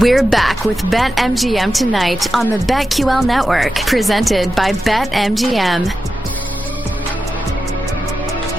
We're back with BetMGM tonight on the BetQL network, presented by BetMGM.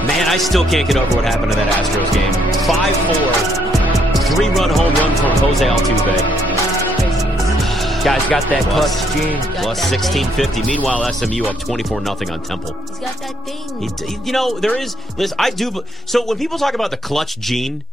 Man, I still can't get over what happened in that Astros game. 5 4, three run home run from Jose Altuve. Guys got that Plus- clutch gene. Plus 1650. Meanwhile, SMU up 24 0 on Temple. He's got that thing. He, he- you know, there is. Listen, I do. So when people talk about the clutch gene,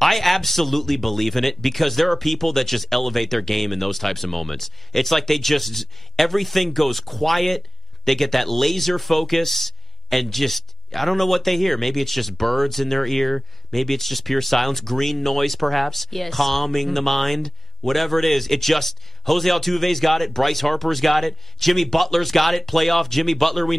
I absolutely believe in it because there are people that just elevate their game in those types of moments. It's like they just everything goes quiet. They get that laser focus and just I don't know what they hear. Maybe it's just birds in their ear. Maybe it's just pure silence, green noise, perhaps, Yes. calming the mm-hmm. mind. Whatever it is, it just Jose Altuve's got it. Bryce Harper's got it. Jimmy Butler's got it. Playoff Jimmy Butler, we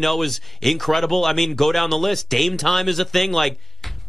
know, is incredible. I mean, go down the list. Dame time is a thing. Like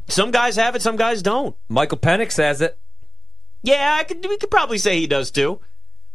some guys have it, some guys don't. Michael Penix has it. Yeah, I could. We could probably say he does too.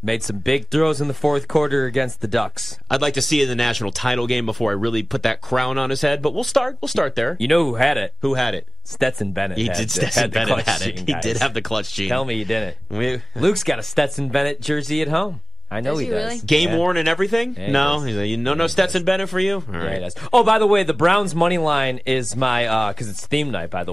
Made some big throws in the fourth quarter against the Ducks. I'd like to see it in the national title game before I really put that crown on his head. But we'll start. We'll start there. You know who had it? Who had it? Stetson Bennett. He did. Stetson had Bennett had it. gene, He did have the clutch gene. Tell me you didn't. We- Luke's got a Stetson Bennett jersey at home. I know Does he, he does. really? game Yeah. worn and everything. Yeah, he no, does. he's like, you know, Yeah, no he Stetson Bennett for you. All Yeah, he does. Oh, by the way, the Browns money line is my because it's theme night. By the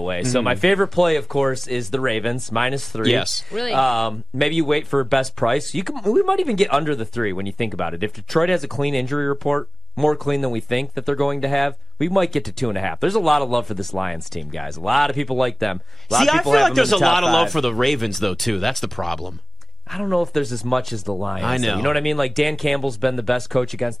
way, so my favorite play, of course, is the Ravens minus three. Yes. Really? Um, maybe you wait for best price. You can. We might even get under the three when you think about it. If Detroit has a clean injury report, more clean than we think that they're going to have, we might get to two and a half. There's a lot of love for this Lions team, guys. A lot of people like them. A lot See, of I feel like there's a the top lot of love five. for the Ravens though too. That's the problem. I don't know if there's as much as the Lions. I though. know. You know what I mean? Like Dan Campbell's been the best coach against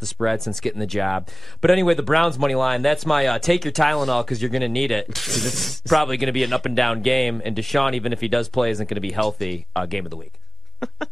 the spread since getting the job. But anyway, the Browns money line. That's my uh, take your Tylenol because you're going to need it. it's probably going to be an up and down game. And Deshaun, even if he does play, isn't going to be healthy. Uh, game of the week.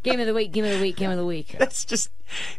Game of the week, game of the week, game of the week. That's just.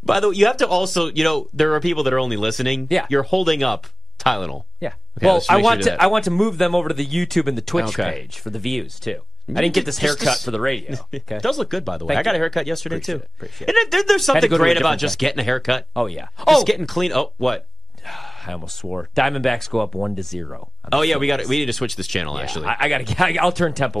By the way, you have to also, you know, there are people that are only listening. Yeah. You're holding up Tylenol. Yeah. Okay, well, I want sure to. that- I want to move them over to the YouTube and the Twitch Okay. page for the views too. I didn't get this haircut for the radio. Okay. It does look good, by the way. Thank I got you. a haircut yesterday Appreciate too. it, appreciate And there- there's something go to a great about different just getting a haircut. oh yeah. Just Oh, getting clean. Oh, what? I almost swore. Diamondbacks go up one to zero. on the Oh yeah, we got. Phillies. We need to switch this channel. actually, I, I got to. I'll turn tempo.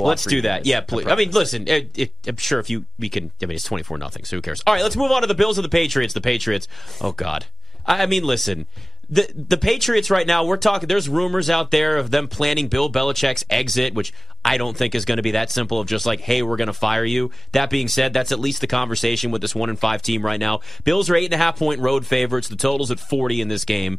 off let's for do that. guys. Yeah, please. I mean, listen. It, it, I'm sure if you we can. I mean, it's 24 nothing. So who cares? All right, let's move on to the Bills of the Patriots. The Patriots. Oh God. I, I mean, listen. The the Patriots right now. We're talking. There's rumors out there of them planning Bill Belichick's exit, which I don't think is going to be that simple. Of just like, hey, we're going to fire you. That being said, that's at least the conversation with this one and five team right now. Bills are eight and a half point road favorites. The total's at 40 in this game.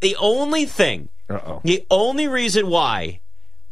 The only thing, Uh-oh. the only reason why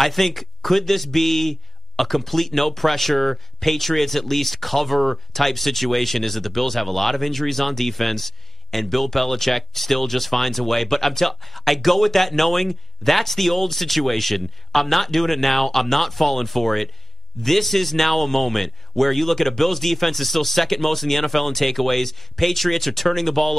I think could this be a complete no pressure Patriots at least cover type situation is that the Bills have a lot of injuries on defense and Bill Belichick still just finds a way. But I'm tell I go with that knowing that's the old situation. I'm not doing it now. I'm not falling for it. This is now a moment where you look at a Bills defense is still second most in the NFL in takeaways. Patriots are turning the ball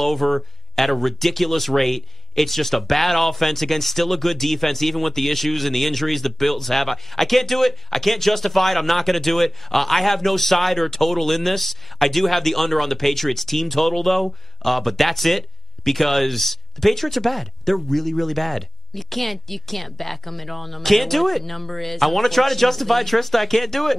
over at a ridiculous rate. It's just a bad offense against still a good defense, even with the issues and the injuries the Bills have. I, I can't do it. I can't justify it. I'm not going to do it. Uh, I have no side or total in this. I do have the under on the Patriots team total, though, uh, but that's it because the Patriots are bad. They're really, really bad. You can't you can't back them at all. No matter Can't do what it. The number is. I want to try to justify. Trista. I can't do it.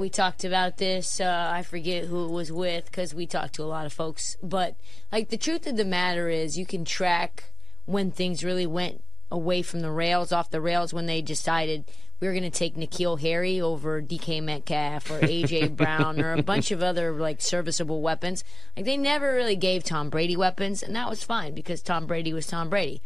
We talked about this. Uh, I forget who it was with because we talked to a lot of folks. But like the truth of the matter is, you can track when things really went away from the rails, off the rails, when they decided we were going to take N'Keal Harry over DK Metcalf or AJ Brown or a bunch of other like serviceable weapons. Like they never really gave Tom Brady weapons, and that was fine because Tom Brady was Tom Brady.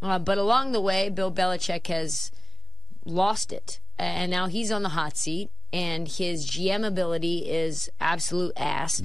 Uh, but along the way, Bill Belichick has lost it. And now he's on the hot seat, and his GM ability is absolute ass.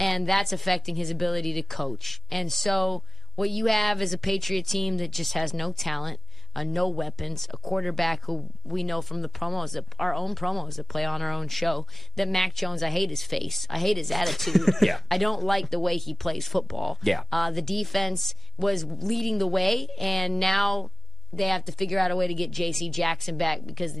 And that's affecting his ability to coach. And so, what you have is a Patriot team that just has no talent, uh, no weapons, a quarterback who we know from the promos, that, our own promos that play on our own show, that Mac Jones, I hate his face. I hate his attitude. Yeah. I don't like the way he plays football. Yeah. Uh, the defense was leading the way, and now they have to figure out a way to get J.C. Jackson back because the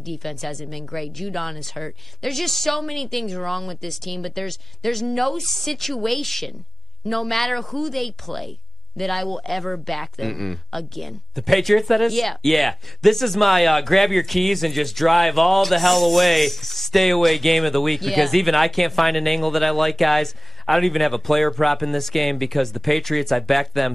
defense hasn't been great. Judon is hurt. There's just so many things wrong with this team, but there's there's no situation, no matter who they play, that I will ever back them again. The Patriots, that is? Yeah. Yeah. This is my uh, grab your keys and just drive all the hell away, stay away game of the week because even I can't find an angle that I like, guys. I don't even have a player prop in this game because the Patriots, I backed them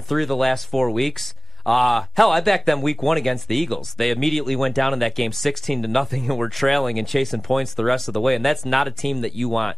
through the last four weeks. Uh, hell, I backed them week one against the Eagles. They immediately went down in that game 16 to nothing and were trailing and chasing points the rest of the way. And that's not a team that you want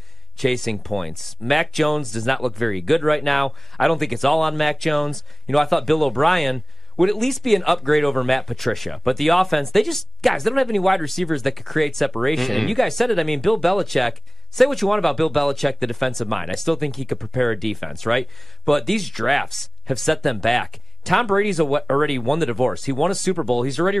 chasing points. Mac Jones does not look very good right now. I don't think it's all on Mac Jones. You know, I thought Bill O'Brien would at least be an upgrade over Matt Patricia. But the offense, they just, guys, they don't have any wide receivers that could create separation. And you guys said it. I mean, Bill Belichick, say what you want about Bill Belichick, the defensive mind. I still think he could prepare a defense, right? But these drafts have set them back. Tom Brady's already won the divorce. He won a Super Bowl. He's already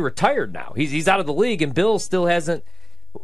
retired now. He's, he's out of the league, and Bill still hasn't.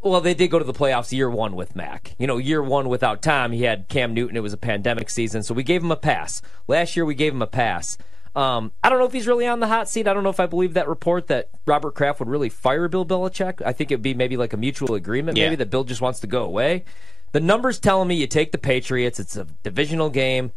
Well, they did go to the playoffs year one with Mac. You know, year one without Tom, he had Cam Newton. It was a pandemic season, so we gave him a pass. Last year, we gave him a pass. Um, I don't know if he's really on the hot seat. I don't know if I believe that report that Robert Kraft would really fire Bill Belichick. I think it'd be maybe like a mutual agreement, maybe Yeah. that Bill just wants to go away. The numbers telling me you take the Patriots. It's a divisional game,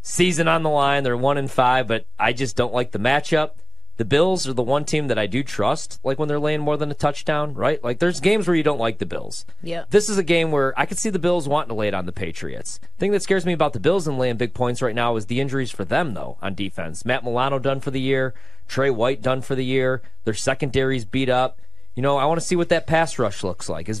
season on the line. They're one and five, but I just don't like the matchup. The Bills are the one team that I do trust, like when they're laying more than a touchdown, right? Like there's games where you don't like the Bills. Yeah. This is a game where I could see the Bills wanting to lay it on the Patriots. The thing that scares me about the Bills and laying big points right now is the injuries for them, though, on defense. Matt Milano done for the year, Trey White done for the year. Their secondary's beat up. You know, I want to see what that pass rush looks like. Is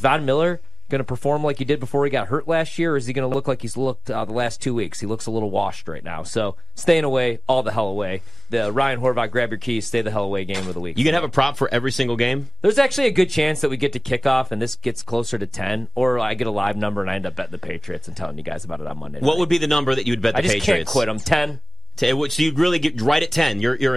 Von Miller going to perform like he did before he got hurt last year, or is he going to look like he's looked uh, the last two weeks? He looks a little washed right now. So staying away, all the hell away. The Ryan Horvath, grab your keys, stay the hell away game of the week. You can have a prop for every single game. There's actually a good chance that we get to kickoff and this gets closer to 10, or I get a live number and I end up betting the Patriots and telling you guys about it on Monday. What would be the number that you would bet the I just Patriots? can't quit them. 10. To- which- So you'd really get right at ten. You're you're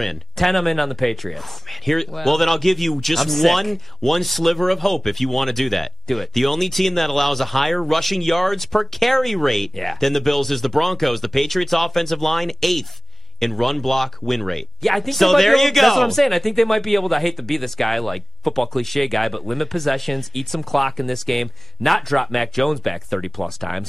in. 10 I'm in on the Patriots. Oh, here, well, then I'll give you just one one sliver of hope if you want to do that. Do it. The only team that allows a higher rushing yards per carry rate Yeah. than the Bills is the Broncos. The Patriots' offensive line eighth in run block win rate. Yeah, I think so. they might be There able- you go. That's what I'm saying. I think they might be able to. I hate to be this guy, like football cliche guy, but limit possessions, eat some clock in this game, not drop Mac Jones back 30 plus times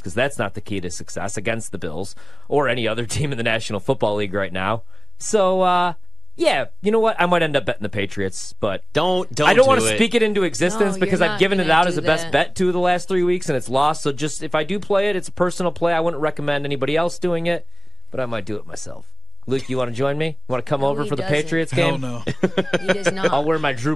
because that's not the key to success against the Bills or any other team in the National Football League right now. So, uh, yeah, you know what? I might end up betting the Patriots, but Don't don't. I don't do want to it. speak it into existence No, because I've given it out as the best bet two of the last three weeks and it's lost. So just if I do play it, it's a personal play. I wouldn't recommend anybody else doing it, but I might do it myself. Luke, you want to join me? You want to come No, over for the doesn't. Patriots Hell game? no. He does not. I'll wear my Drew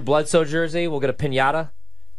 Bledsoe jersey. We'll get a pinata.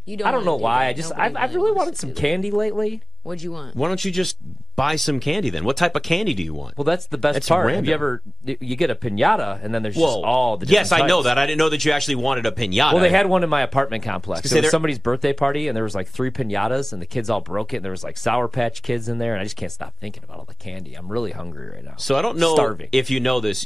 you don't I don't wanna know why. that. I just Nobody I've, I've really wanted some candy lately. What'd you want? Why don't you just buy some candy then? What type of candy do you want? Well, that's the best That's part. Have you ever you get a pinata and then there's just all the yes, different I know that. I didn't know that you actually wanted a pinata. Well, they had one in my apartment complex. gonna It was somebody's birthday party, and there was like three pinatas, and the kids all broke it, and there was like Sour Patch Kids in there, and I just can't stop thinking about all the candy. I'm really hungry right now. So I don't know Starving. if you know this.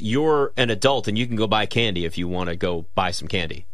You're an adult and you can go buy candy if you want to go buy some candy.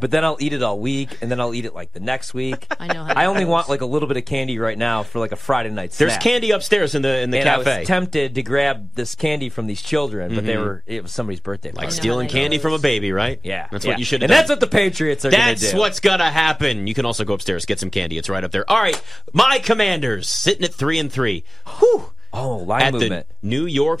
But then I'll eat it all week, and then I'll eat it like the next week. I know how I only goes. want like a little bit of candy right now for like a Friday night snack. There's candy upstairs in the in the and I cafe. was tempted to grab this candy from these children, but they mm-hmm. were it was somebody's birthday party. like stealing candy goes. from a baby, right? yeah, that's yeah. what you should And done. that's what the Patriots are going to That's do. what's gonna happen. You can also go upstairs get some candy. It's right up there. All right, my Commanders sitting at three and three. Whew. oh line At movement. the New York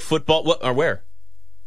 Football. What or where?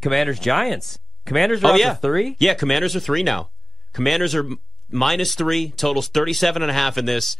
Commanders Giants. Commanders are Oh up yeah, to three. Yeah, Commanders are three now. Commanders are minus three. Totals 37 and a half in this.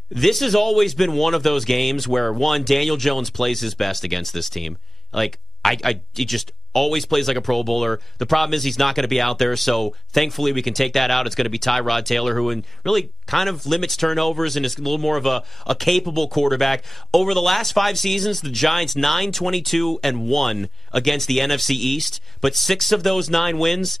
This has always been one of those games where one Daniel Jones plays his best against this team. Like I, I he just always plays like a Pro Bowler. The problem is he's not going to be out there, so thankfully we can take that out. It's going to be Tyrod Taylor, who really kind of limits turnovers and is a little more of a, a capable quarterback. Over the last five seasons, the Giants 9 22 and 1 against the NFC East, but six of those nine wins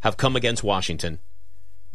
have come against Washington.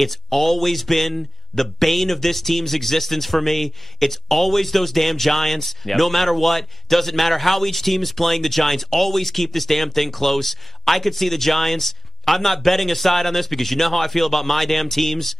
It's always been the bane of this team's existence for me. It's always those damn Giants. Yep. No matter what, doesn't matter how each team is playing, the Giants always keep this damn thing close. I could see the Giants. I'm not betting aside on this because you know how I feel about my damn teams,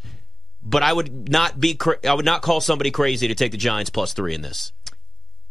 but I would not be cra- I would not call somebody crazy to take the Giants plus 3 in this.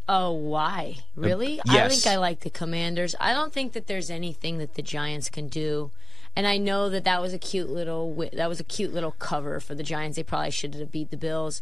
Oh, why? Really? I yes. think I like the Commanders. I don't think that there's anything that the Giants can do. And I know that that was a cute little that was a cute little cover for the Giants. They probably should have beat the Bills.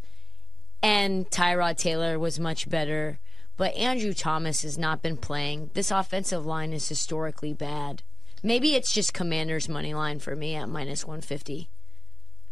And Tyrod Taylor was much better, but Andrew Thomas has not been playing. This offensive line is historically bad. Maybe it's just Commanders money line for me at minus 150.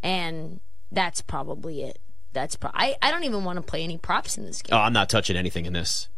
And that's probably it. That's pro- I, I don't even want to play any props in this game. Oh, I'm not touching anything in this.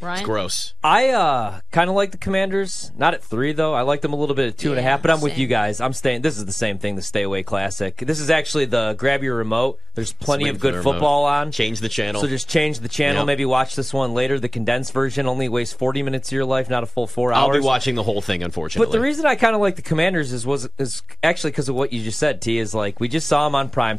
Ryan? It's gross. I uh, kind of like the Commanders. Not at three though. I like them a little bit at two and a half. But I'm with you guys. I'm staying. This is the same thing. The Stay Away Classic. This is actually the grab your remote. There's plenty Swing of for the good remote. football on. Change the channel. So just change the channel. Yep. Maybe watch this one later. The condensed version only wastes 40 minutes of your life, not a full four hours. I'll be watching the whole thing, unfortunately. But the reason I kind of like the Commanders is was is actually because of what you just said. T is like we just saw them on prime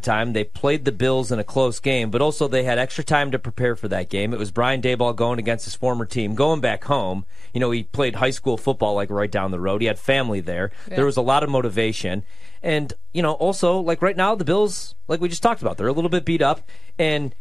time. They played the Bills in a close game, but also they had extra time to prepare for that game. It was Brian Daboll going against his former team, going back home. You know, he played high school football like right down the road. He had family there. There was a lot of motivation, and you know, also like right now the Bills, like we just talked about, they're a little bit beat up and.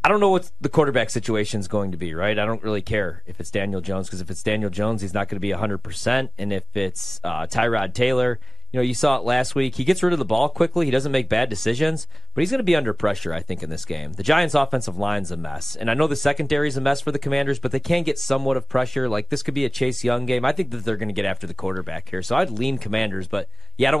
I don't know what the quarterback situation is going to be, right? I don't really care if it's Daniel Jones because if it's Daniel Jones, he's not going to be 100%. And if it's uh, Tyrod Taylor, you know, you saw it last week. He gets rid of the ball quickly. He doesn't make bad decisions, but he's going to be under pressure, I think, in this game. The Giants' offensive line's a mess. And I know the secondary is a mess for the Commanders, but they can get somewhat of pressure. Like, this could be a Chase Young game. I think that they're going to get after the quarterback here. So I'd lean Commanders, but yeah, I don't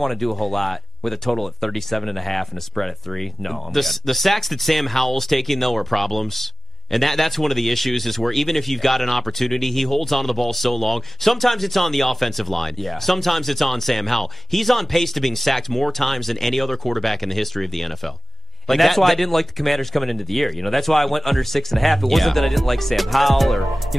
want to do a whole lot with a total at 37 and a half and a spread at three. No, I'm the good. the sacks that Sam Howell's taking though are problems. And that that's one of the issues is where even if you've got an opportunity, he holds onto the ball so long. Sometimes it's on the offensive line. Yeah. Sometimes it's on Sam Howell. He's on pace to being sacked more times than any other quarterback in the history of the NFL. Like and that's that- why I didn't like the Commanders coming into the year. You know, that's why I went under six and a half. It wasn't Yeah. that I didn't like Sam Howell or you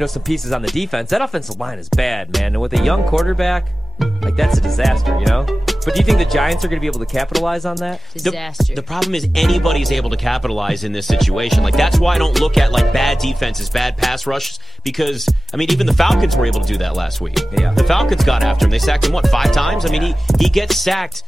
know some pieces on the defense. That offensive line is bad, man. And with a young quarterback, like that's a disaster. You know. But do you think the Giants are going to be able to capitalize on that? The- Disaster. The, problem is anybody's able to capitalize in this situation. Like that's why I don't look at like bad defenses, bad pass rushes, because I mean even the Falcons were able to do that last week. Yeah. The Falcons got after him. They sacked him what five times? I mean he he gets sacked.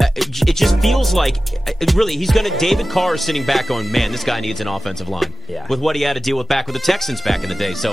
Uh, It it just feels like uh, really he's going to. David Carr is sitting back going, man, this guy needs an offensive line. Yeah. With what he had to deal with back with the Texans back in the day. So,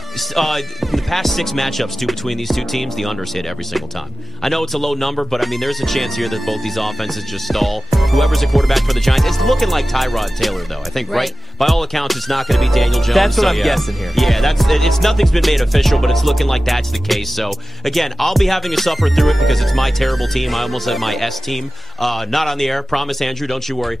uh, the past six matchups too between these two teams, the unders hit every single time. I know it's a low number, but I mean there's a chance here that both these offenses just stall. Whoever's a quarterback for the Giants, it's looking like Tyrod Taylor though. I think right, Right. by all accounts, it's not going to be Daniel Jones. That's what so, I'm yeah. guessing here. Yeah, that's it's nothing's been made official, but it's looking like that's the case. So again, I'll be having to suffer through it because it's my terrible team. I almost said my S team. Uh, not on the air, promise, Andrew. Don't you worry.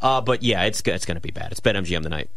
Uh, but yeah, it's it's going to be bad. It's BetMGM tonight.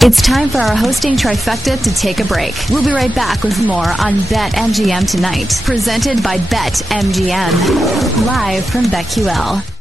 It's time for our hosting trifecta to take a break. We'll be right back with more on BetMGM tonight, presented by BetMGM, live from BetQL.